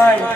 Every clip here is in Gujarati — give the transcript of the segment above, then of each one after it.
સમય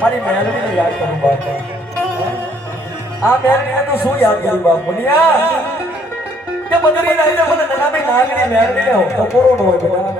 મારી ને યાદ કરું બાપા. આ મહેલવીને તો શું યાદ કરું બાપુ? ન્યા. કે બદરી નાઈ મને નામે નાગરી મહેલવીને તો કોરોનો હોય બેટા.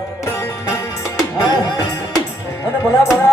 અને ભલા ભલા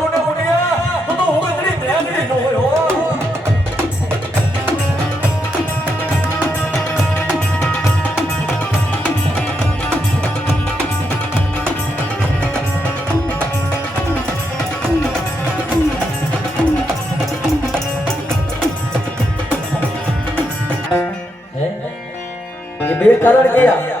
એ બે કારણ કયા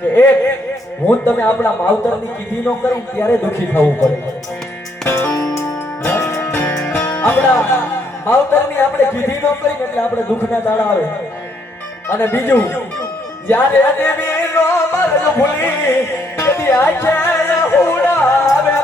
કે એક, હું તમે આપણા માવતરની કીધી ન કરું ત્યારે દુખી થવું પડે. આપણા માવતરની આપણે કીધી ન કરી એટલે આપણે દુઃખના દાડા આવે. અને બીજું, જ્યારે દેવી ભૂલી એની આખે હુડાવે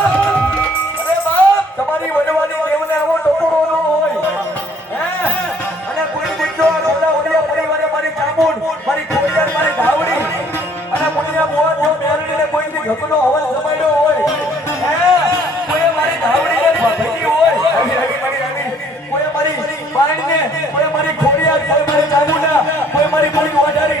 પારણીને કોઈ મારી ખોડિયા, કોઈ મારી ચાંદુડા કોઈ મારી ગોળી વાજારી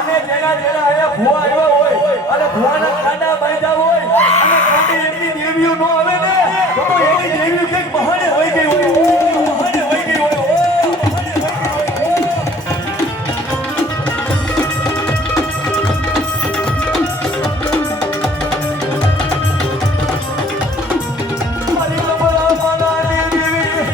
અને જેના જેના અહીંયા ભુવા આવ્યા હોય, અને ભુવાના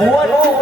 อ้วน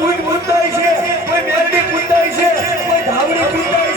કોઈ કૂદતાય છે કોઈ મેરડી કૂદતાય છે કોઈ ધાવડી કૂદતાય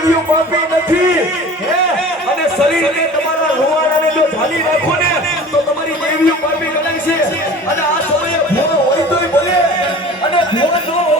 વીડિયો પાપી નથી. હે? અને શરીરને તમારા રૂવાણાને જો ઝાલી રાખો ને, તો તમારી દેવીઓ પાપી ગણાય છે. અને આ સમયે ભૂલ હોય તોય ભલે અને ભૂલ ન હોય